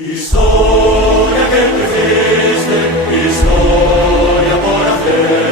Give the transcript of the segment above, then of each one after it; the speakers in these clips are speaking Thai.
Historia che tu fiste, historia buona fede.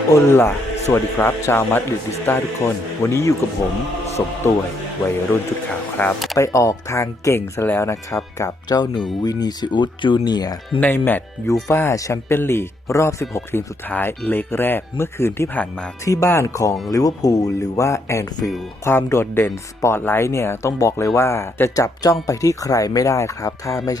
โอล่ะสวัสดีครับ ชาวมัดลิดิสตาทุกคน วันนี้อยู่กับผม สมตัวย วัยรุ่นจุดขาวครับ ไปออกทางเก่งซะแล้วนะครับ กับเจ้าหนูวินิซิอุสจูเนียในแมตช์ยูฟาแชมเปี้ยนลีกรอบ 16 ทีมสุดท้ายเล็กแรกเมื่อคืนที่ผ่านมาที่บ้านของลิเวอร์พูลหรือว่าแอนฟิลด์ความโดดเด่นสปอตไลท์เนี่ย ต้องบอกเลยว่าจะจับจ้องไปที่ใครไม่ได้ครับ ถ้าไม่ใ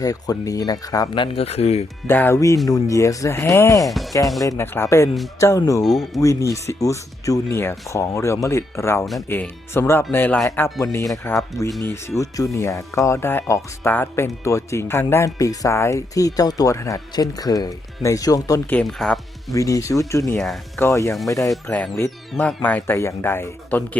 ช่คนนี้นะครับ นั่นก็คือดาวินนูนเยสแฮ่แกล้งเล่นนะครับ เป็นเจ้าหนูวินิซิอุสจูเนียของเรอัลมาดริดเรานั่นเองสำหรับในไลน์อัพวันันนี้นะครับวินีซิอุสจูเนียก็ได้ออกสตาร์ทเป็นตัวจริงทางด้านปีกซ้ายที่เจ้าตัวถนัดเช่นเคย ในช่วงต้นเกมครับ วินิซิอุสจูเนียก็ยังไม่ได้แผลงฤทธิ์มากมายแต่อย่างใด ต้นเก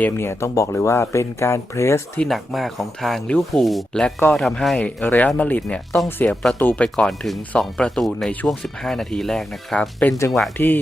มเนี่ยต้องบอกเลยว่าเป็นการเพรสที่หนักมากของทางลิเวอร์พูลและก็ทำให้เรอัลมาดริดเนี่ยต้องเสียประตูไปก่อนถึง 2 ประตูในช่วง 15 นาทีแรกนะครับ เป็นจังหวะที่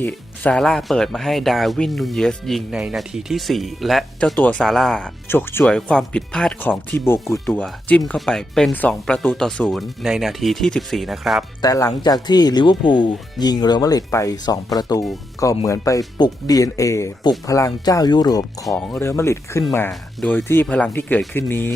ซาร่าเปิดมาให้ดาวินนูนเยสยิงในนาทีที่ 4 และเจ้าตัวซาร่าฉกฉวยความผิดพลาดของทีโบกูตัว จิ้มเข้าไปเป็น 2 ประตูต่อศูนย์ในนาทีที่ 14 นะครับ แต่หลังจากที่ลิเวอร์พูลยิงเรอัลมาดริดไป2ประตู ก็เหมือนไปปลุก DNA ปลุกพลังเจ้ายุโรปของเรอัลมาดริดขึ้นมา โดยที่พลังที่เกิดขึ้นนี้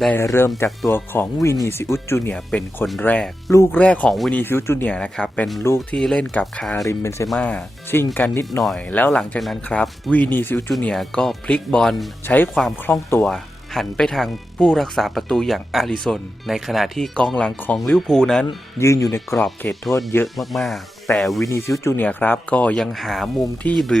ได้เริ่มจากตัวของวินีซิอุสจูเนียเป็นคนแรก ลูกแรกของวินีซิอุสจูเนียนะครับเป็นลูกที่เล่นกับคาริมเบนเซม่าชิงกันนิดหน่อย แล้วหลังจากนั้นครับวินีซิอุสจูเนียก็พลิกบอลใช้ความคล่องตัว หันไปทางผู้รักษาประตูอย่างอาริซน ในขณะที่กองหลังของลิเวอร์พูลนั้น ยืนอยู่ในกรอบเขตโทษเยอะมากๆ แต่วินิซิวจูเนียครับ ก็ยังหามุมที่เหลื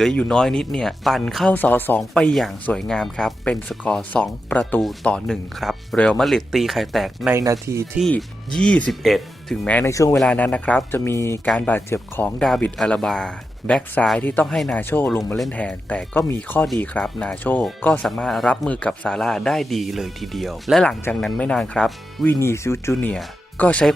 ออยู่น้อยนิดเนี่ย ปั่นเข้าเสาสองไปอย่างสวยงามครับ เป็นสกอร์ 2 ประตูต่อ 1 ครับ เรอัลมาดริดตีไข่แตกในนาทีที่ 21 ถึงแม้ในช่วงเวลานั้นนะครับ จะมีการบาดเจ็บของดาวิดอาลาบา แบ็กซ้ายที่ต้องให้นาโชลงมาเล่นแทน แต่ก็มีข้อดีครับ นาโชก็สามารถรับมือกับซาร่าได้ดีเลยทีเดียว และหลังจากนั้นไม่นานครับวินีซิอุสจูเนีย ก็ใช้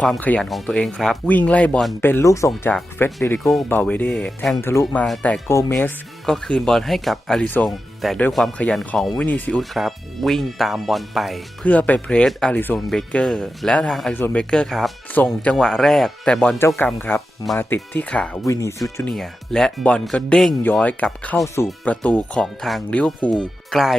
ความขยันของตัวเองครับ วิ่งไล่บอลเป็นลูกส่งจากเฟดเดริโกบาเวเดแทงทะลุมาแต่โกเมสก็คืนบอลให้กับอาริซง แต่ด้วยความขยันของวินิซิอุสครับ วิ่งตามบอลไป เพื่อไปเพรสอาริซงเบเกอร์แล้วทางอาริซงเบเกอร์ครับ ส่งจังหวะแรก แต่บอลเจ้ากรรมครับ มาติดที่ขาวินิซิอุสจูเนียและบอลก็เด้งย้อยกลับเข้าสู่ประตูของทางลิเวอร์พูล กลาย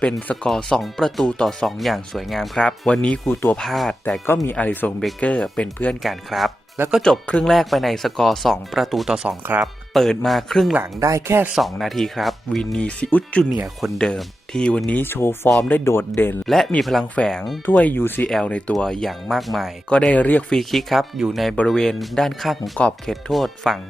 เป็นสกอร์ 2 ประตูต่อ 2 อย่างสวยงามครับ วันนี้ครูตัวพลาด แต่ก็มีอาริซงเบเกอร์เป็นเพื่อนกันครับ แล้วก็จบครึ่งแรกไปในสกอร์ 2 ประตูต่อ 2 ครับ เปิดมาครึ่งหลังได้แค่ 2 นาทีครับวินนีซิอุสจูเนียคนเดิม ที่วันนี้โชว์ฟอร์มได้โดดเด่น และมีพลังแฝงถ้วย UCL ในตัวอย่างมากมาย ก็ได้เรียกฟรีคิกครับ อยู่ในบริเวณด้านข้างของกรอบเขตโทษฝั่ง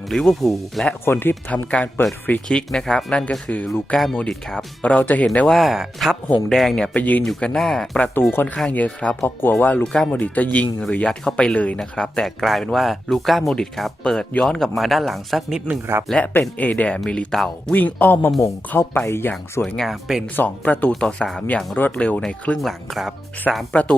ลิเวอร์พูลและคนที่ทำการเปิดฟรีคิกนะครับ นั่นก็คือลูก้าโมดิตครับ เราจะเห็นได้ว่าทัพหงแดงเนี่ยไปยืนอยู่กันหน้าประตูค่อนข้างเยอะครับ เพราะกลัวว่าลูก้าโมดิตจะยิงหรือยัดเข้าไปเลยนะครับ แต่กลายเป็นว่าลูก้าโมดิตครับ เปิดย้อนกลับมาด้านหลังสักนิดนึงครับ และเป็นเอแดมิลิเตาวิ่งอ้อมมามงเข้าไปอย่างสวยงามเป็น 2ประตูต่อ 3 อย่างรวดเร็วในครึ่งหลังครับ 3 ประตู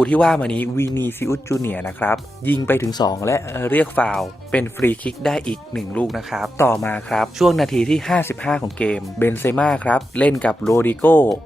ที่ว่ามานี้วีนีซิอุสจูเนียนะครับ ยิงไปถึง 2 และเรียกฟาวเป็นฟรีคิกได้อีก 1 ลูกนะครับ ต่อมาครับ ช่วงนาทีที่ 55 ของเกมเบนเซม่าครับ เล่นกับโรดิโก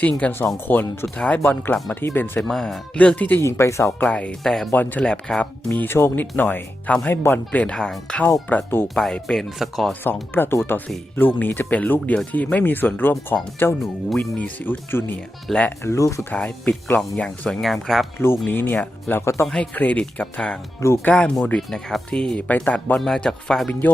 ชิงกัน 2 คน สุดท้ายบอลกลับมาที่เบนเซม่าเลือกที่จะยิงไปเสาไกล แต่บอลฉลับครับ มีโชคนิดหน่อยทำให้บอลเปลี่ยนทางเข้าประตูไปเป็นสกอร์ 2 ประตูต่อ 4 ลูกนี้จะเป็นลูกเดียวที่ไม่มีส่วนร่วมของเจ้าหนูวินนีซิอุสจูเนียร์และลูกสุดท้ายปิดกล่องอย่างสวยงามครับ ลูกนี้เนี่ยเราก็ต้องให้เครดิตกับทางลูก้าโมดริตนะครับที่ไปตัดบอลมาจากฟาบินโย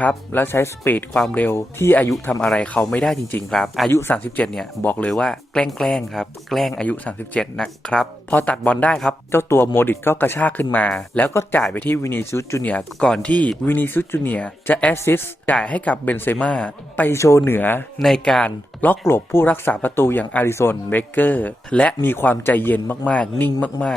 ครับ แล้วใช้สปีดความเร็วที่อายุทำอะไรเขาไม่ได้จริง ๆ ครับ อายุ 37 เนี่ยบอกเลยว่าแกล้งแกล้งครับ แกล้งอายุ 37 นะครับ พอตัดบอลได้ครับ เจ้าตัวโมดิตก็กระชากขึ้นมา แล้วก็จ่ายไปที่วินิซุสจูเนียก่อนที่วินิซุสจูเนียจะแอสซิสจ่ายให้กับเบนเซม่าไปโชว์เหนือในการล็อกหลบผู้รักษาประตูอย่างอาริโซนเบเกอร์และมีความใจเย็นมากๆ นิ่งมา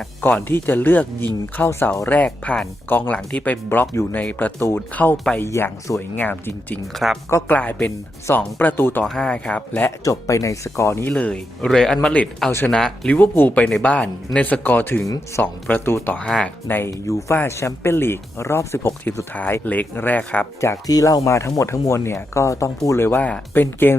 กๆ ก่อนที่จะเลือกยิงเข้าเสาแรกผ่านกองหลังที่ไปบล็อกอยู่ในประตูเข้าไปอย่างสวยงามจริง ๆ ครับ ก็กลายเป็น 2 ประตูต่อ 5 ครับ และจบไปในสกอร์นี้เลย เรอัลมาดริดเอาชนะลิเวอร์พูลไปในบ้านในสกอร์ถึง 2 ประตูต่อ 5 ในยูฟาแชมเปี้ยนลีกรอบ 16 ทีมสุดท้ายเล็กแรกครับ จากที่เล่ามาทั้งหมดทั้งมวลเนี่ยก็ต้องพูดเลยว่าเป็นเกม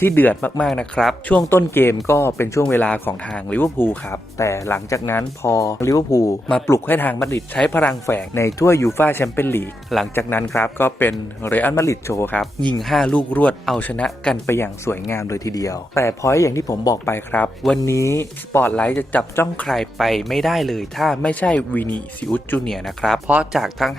ที่เดือดมากๆนะครับ ช่วงต้นเกมก็เป็นช่วงเวลาของทางลิเวอร์พูลครับ แต่หลังจากนั้นพอลิเวอร์พูลมาปลุกให้ทางมาดริดใช้พลังแฝงในถ้วยยูฟาแชมเปี้ยนลีกหลังจากนั้นครับก็เป็นเรอัลมาดริดโชว์ครับยิง 5 ลูกรวดเอาชนะกันไปอย่างสวยงามเลยทีเดียว แต่พอยอย่างที่ผมบอกไปครับ วันนี้สปอตไลท์จะจับจ้องใครไปไม่ได้เลย ถ้าไม่ใช่วินิซิอุสจูเนียนะครับ เพราะจากทั้ง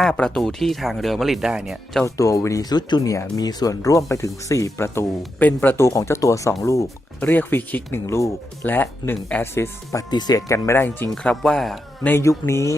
5 ประตูที่ทางเรอัลมาดริดได้เนี่ย เจ้าตัววินิซิอุสจูเนียมีส่วนร่วมไปถึง 4 ประตู เป็นประตูของเจ้าตัว 2 ลูก เรียกฟรีคิก 1 ลูก และ 1 แอสซิสต์ปฏิเสธกันไม่ได้จริงๆครับว่า ในยุคนี้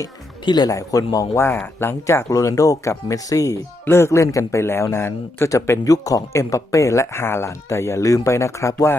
ที่หลาย ๆ คนมองว่าหลังจากโรนัลโดกับเมสซี่เลิกเล่นกันไปแล้วนั้น ก็จะเป็นยุคของเอ็มบัปเป้และฮาลันแต่อย่าลืมไปนะครับว่า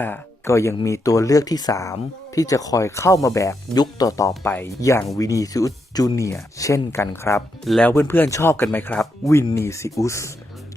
ก็ยังมีตัวเลือกที่ 3 ที่จะคอยเข้ามาแบกยุคต่อๆไป อย่างวินีซิอุสจูเนียเช่นกันครับ แล้วเพื่อนๆชอบกันไหมครับ วินีซิอุส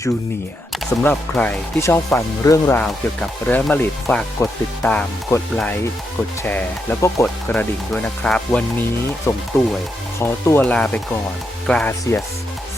จูเนียสำหรับใครที่ชอบฟังเรื่องราวเกี่ยวกับเรอัลมาดริดฝากกดติดตาม กดไลค์ กดแชร์ แล้วก็กดกระดิ่งด้วยนะครับ วันนี้สมตุยขอตัวลาไปก่อน กราเซียส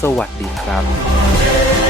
สวัสดีครับ